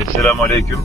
Esselamu Aleyküm.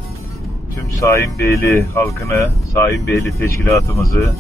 Tüm Saim Beyli halkını, Saim Beyli teşkilatımızı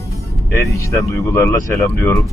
en içten duygularla selamlıyorum.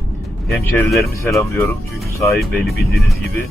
Hemşerilerimi selamlıyorum. Çünkü Saim Beyli bildiğiniz gibi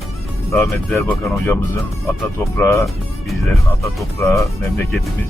rahmetli Erbakan hocamızın ata toprağı, bizlerin ata toprağı, memleketimiz.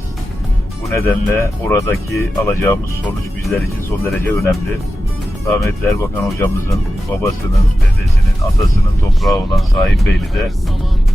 Bu nedenle oradaki alacağımız sonuç bizler için son derece önemli. Rahmetli Erbakan hocamızın babasının, dedesinin, atasının toprağı olan Saim Beyli'de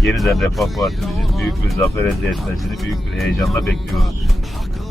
yeniden Refah Partimizin büyük bir zafer elde etmesini büyük bir heyecanla bekliyoruz.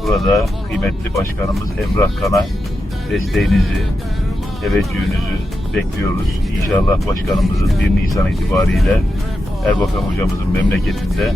Burada kıymetli başkanımız Emrah Kan'a desteğinizi, teveccühünüzü bekliyoruz. İnşallah başkanımızın 1 Nisan itibariyle Erbakan hocamızın memleketinde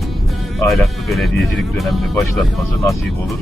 ahlaklı belediyecilik dönemini başlatması nasip olur.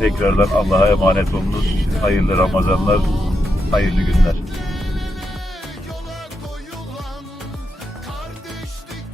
Tekrardan Allah'a emanet olunuz. Hayırlı Ramazanlar, hayırlı günler. Kardeşlik